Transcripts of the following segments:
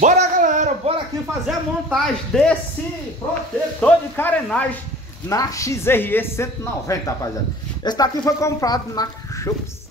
Bora galera, bora aqui fazer a montagem desse protetor de carenagem na XRE 190, rapaziada. Esse daqui foi comprado na Chups.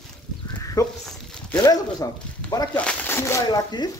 Chups. Beleza, pessoal? Bora aqui, ó. Tirar ele aqui.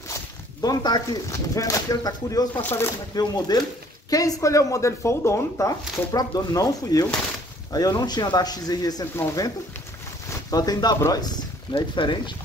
O dono tá aqui vendo aqui, ele tá curioso para saber como é que veio o modelo. Quem escolheu o modelo foi o dono, tá? Foi o próprio dono, não fui eu. Aí eu não tinha da XRE 190. Só tem da Bros, né? Diferente.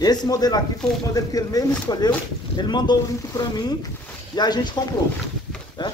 Esse modelo aqui foi o modelo que ele mesmo escolheu. Ele mandou o link para mim e a gente comprou. Né?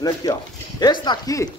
Olha aqui, ó. Esse daqui,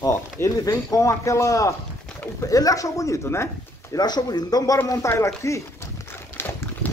ó, ele vem com aquela... Ele achou bonito, né? Ele achou bonito. Então bora montar ele aqui.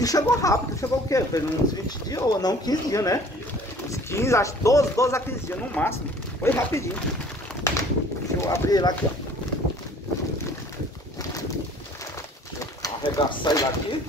E chegou rápido. Chegou o quê? Foi uns 20 dias ou não, 15 dias, né? Uns 15, acho 12, 12 a 15 dias no máximo. Foi rapidinho. Deixa eu abrir ele aqui, ó. Arregaçar ele aqui.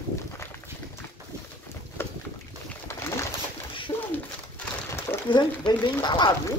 Só que vem, vem bem embalado, viu?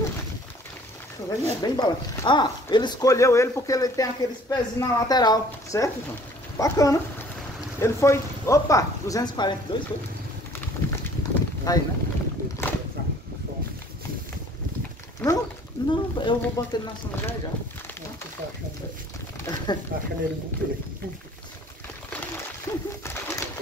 Vem bem embalado. Ah, ele escolheu ele porque ele tem aqueles pezinhos na lateral, certo, João? Bacana. Ele foi, opa, 242 foi? Aí, né? Não, não, eu vou botar ele na sombra já já. Tá achando ele muito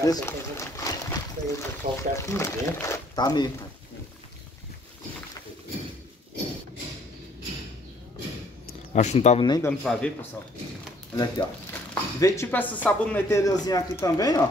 esse... Tá mesmo. Acho que não tava nem dando pra ver, pessoal. Olha aqui, ó. Veio tipo essa saboneteirazinha aqui também, ó.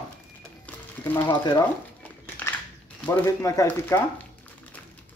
Fica mais lateral. Bora ver como é que vai ficar.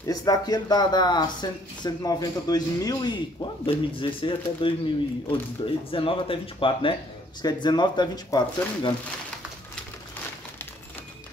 Esse daqui ele dá, dá 190 2000 e quando? 2016 até 2000 ou 19 até 24, né? Acho que é 19 até 24, se eu não me engano.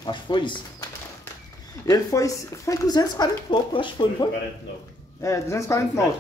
Acho que foi isso. Ele foi, foi 240 e pouco, acho que foi, não foi? 249. É, 249.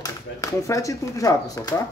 Com frete e tudo já, pessoal, tá?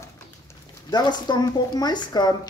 Dela se torna um pouco mais caro.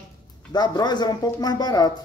Da Bros é um pouco mais barato.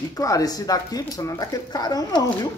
E claro, esse daqui, pessoal, não é daquele carão não, viu?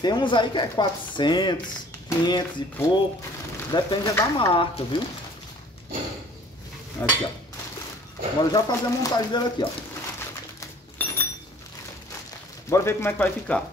Tem uns aí que é 400, 500 e pouco. Depende da marca, viu? Aqui, ó. Agora já fazer a montagem dele aqui, ó. Bora ver como é que vai ficar.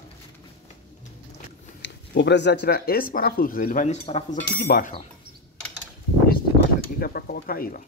Vou precisar tirar esse parafuso. Ele vai nesse parafuso aqui de baixo, ó. Esse de baixo aqui que é para colocar aí, ó.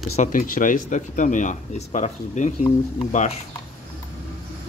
Pessoal, tem que tirar esse daqui também, ó. Esse parafuso bem aqui embaixo.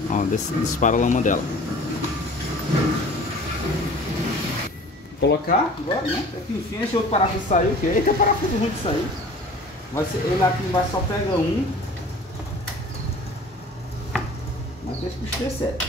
Ó, desse, desse paralama dela. Colocar agora, né? Aqui enfim, esse outro parafuso saiu, que esse é parafuso ruim de sair. Vai ser, ele aqui embaixo só pega um Mas bicho é certo.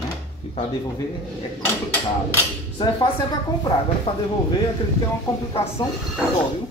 Né? E para devolver é complicado. Isso é fácil é para comprar, agora para devolver acredito que é uma complicação só, viu?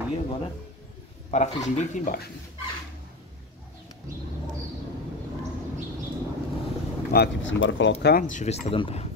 Aqui agora, parafusinho bem aqui embaixo. Ah, aqui, bora colocar, deixa eu ver se tá dando pra...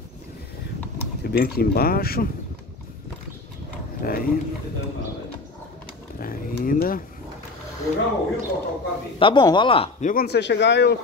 Bem aqui embaixo. Aí. Ainda. Eu já colocar o cabelo. Tá bom, vai lá. Viu quando você chegar eu...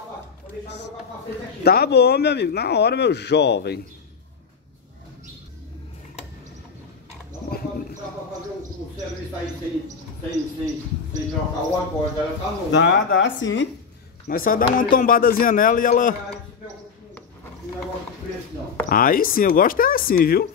Tá bom, meu amigo. Na hora, meu jovem. Dá, dá sim. Mas só dá uma tombadazinha nela e ela... Aí sim, eu gosto é assim, viu?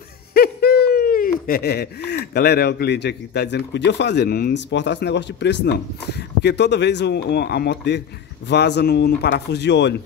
Galera, é o cliente aqui que tá dizendo que podia fazer, não exportasse negócio de preço não. Porque toda vez a moto dele vaza no, no, parafuso de óleo.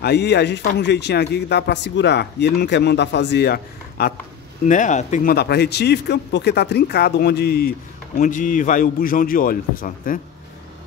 Aí a gente faz um jeitinho aqui que dá pra segurar. E ele não quer mandar fazer a, a né, tem que mandar pra retífica, porque tá trincado onde, onde vai o bujão de óleo, pessoal, né?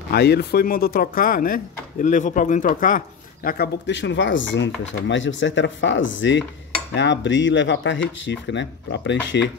Aí ele foi mandou trocar, né? Ele levou pra alguém trocar acabou deixando vazando, pessoal. Mas o certo era fazer né, abrir e levar para retífica, né? Para preencher.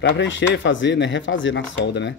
Para preencher, fazer, né? Refazer na solda, né?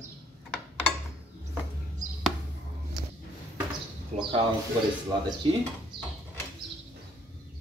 Vou colocar um por esse lado aqui.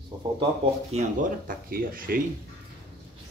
Só faltou a porquinha agora. Tá aqui, achei.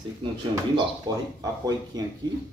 Sei que não tinham vindo, ó. A porquinha aqui.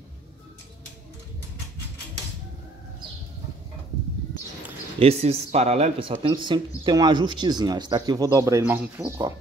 Esses paralelos, pessoal, tem que sempre ter um ajustezinho. Ó. Esse daqui eu vou dobrar ele mais um pouco, ó.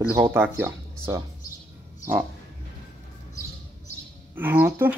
Pra ele voltar aqui, ó. Só. Ó. Pronto.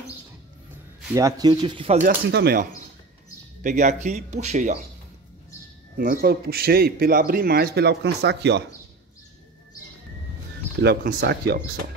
E aqui eu tive que fazer assim também, ó. Peguei aqui e puxei, ó. Quando eu puxei, para ele abrir mais, para ele alcançar aqui, ó. Para ele alcançar aqui, ó, pessoal.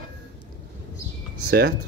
Certo?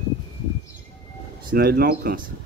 Senão ele não alcança.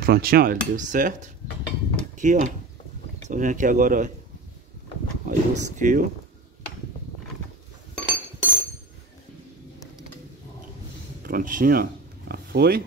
Prontinho, ó, ele deu certo. Aqui, ó. Só vem aqui agora, ó. Aí os skill. Prontinho, ó. Já foi.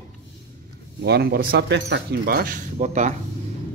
Agora bora só apertar aqui embaixo e botar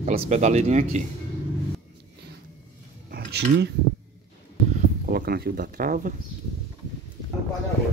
aquelas pedaleirinhas aqui. Prontinho. Colocando aqui o da trava.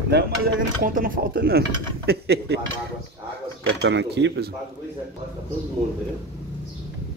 Não, mas a conta não falta não. Apertando aqui, pessoal.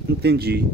Entendi.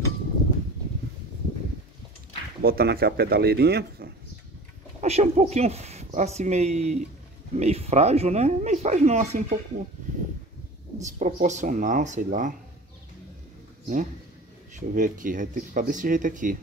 Botando aqui a pedaleirinha. Achei um pouquinho assim meio meio frágil, né? Meio frágil não, assim um pouco desproporcional, sei lá. Né? Deixa eu ver aqui, vai ter que ficar desse jeito aqui.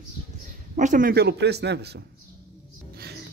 Mas também pelo preço, né, pessoal?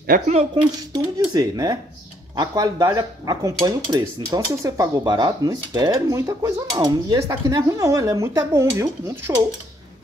É como eu costumo dizer, né? A qualidade acompanha o preço. Então, se você pagou barato, não espere muita coisa não. E esse daqui não é ruim não, ele é muito é bom, viu? Muito show.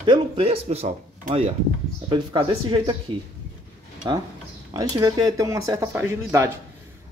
Pelo preço, pessoal, olha, é para ele ficar desse jeito aqui, tá? A gente vê que tem uma certa fragilidade.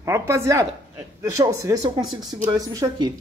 Rapaziada, deixa eu ver se eu consigo segurar esse bicho aqui.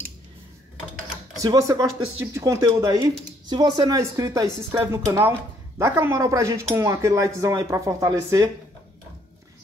Se você gosta desse tipo de conteúdo aí, se você não é inscrito aí, se inscreve no canal. Dá aquela moral pra gente com aquele likezão aí pra fortalecer.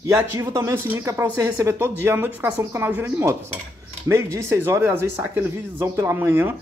E ativa também o sininho que é pra você receber todo dia a notificação do canal Gira de Moto, pessoal. Meio dia, 6 horas, às vezes sai aquele vídeozão pela manhã.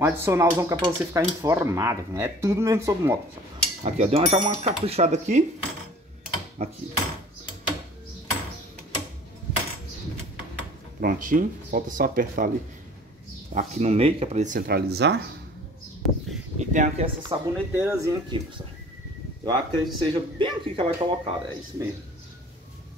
Um adicionalzão que é pra você ficar informado. É tudo mesmo sobre moto, pessoal. Aqui, ó. Deu já uma caprichada aqui. Aqui. Prontinho. Falta só apertar ali aqui no meio, que é para ele centralizar. E tem aqui essa saboneteirazinha aqui, pessoal. Eu acredito que seja bem aqui que ela é colocada, é isso mesmo.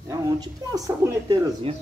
É um tipo uma saboneteirazinha.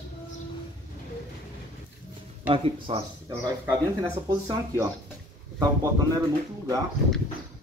Aqui, pessoal, ela vai ficar bem aqui nessa posição aqui, ó. Eu tava botando ela em outro lugar,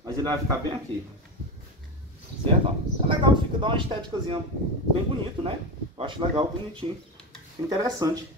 mas ele vai ficar bem aqui. Certo? É legal, fica dá uma estéticazinha bem bonito, né? Eu acho legal, bonitinho. Interessante.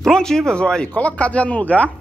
Prontinho, pessoal, aí, colocado já no lugar,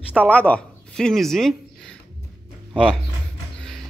instalado, ó, firmezinho, ó.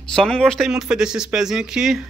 Só não gostei muito foi desses pezinhos aqui,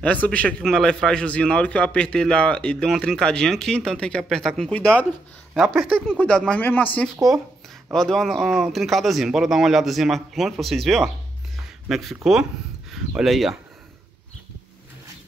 essa bicha aqui, como ela é frágilzinha, na hora que eu apertei ele, ele deu uma trincadinha aqui, então tem que apertar com cuidado. Eu apertei com cuidado, mas mesmo assim ficou, ela deu uma, uma trincadazinha. Bora dar uma olhadazinha mais longe pra vocês verem, ó, como é que ficou. Olha aí, ó.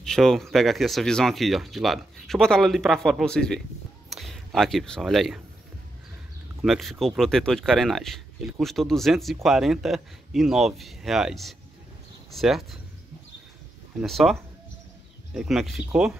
Deixa eu pegar aqui essa visão aqui, ó, de lado. Deixa eu botar ela ali pra fora pra vocês verem. Aqui, pessoal, olha aí como é que ficou o protetor de carenagem. Ele custou 249 reais, certo? Olha só, aí como é que ficou,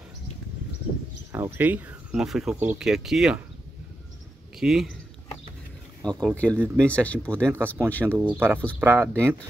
ah, ok? Como foi que eu coloquei aqui, ó, aqui, ó, coloquei ele bem certinho por dentro, com as pontinhas do parafuso pra dentro,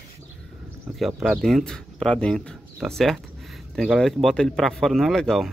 aqui ó, pra dentro, pra dentro, tá certo? Tem galera que bota ele pra fora, não é legal.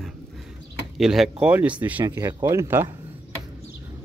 Ele recolhe, esse bichinho aqui recolhe, tá?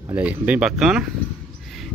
Olha aí, bem bacana.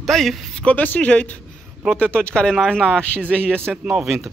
Tá aí, ficou desse jeito. Protetor de carenagem na XRE 190.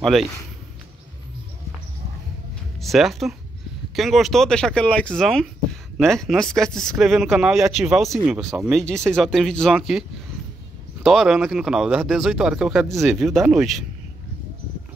Olha aí. Certo? Quem gostou, deixa aquele likezão, né? Não esquece de se inscrever no canal e ativar o sininho, pessoal. Meio dia, 6 horas tem vídeozão aqui. Torando aqui no canal. Das 18 horas que eu quero dizer, viu? Da noite.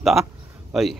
Tá? Aí.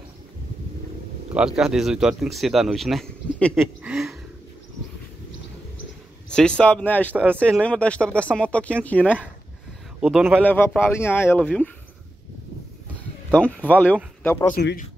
Claro que às 18 horas tem que ser da noite, né? Vocês sabem, né? Vocês lembram da história dessa motoquinha aqui, né? O dono vai levar para alinhar ela, viu? Então, valeu. Até o próximo vídeo.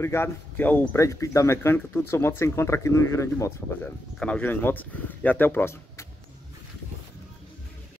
Obrigado. Que é o Brad Pitt da mecânica. Tudo sobre moto você encontra aqui no de Motos, rapaziada. Canal de Motos. E até o próximo.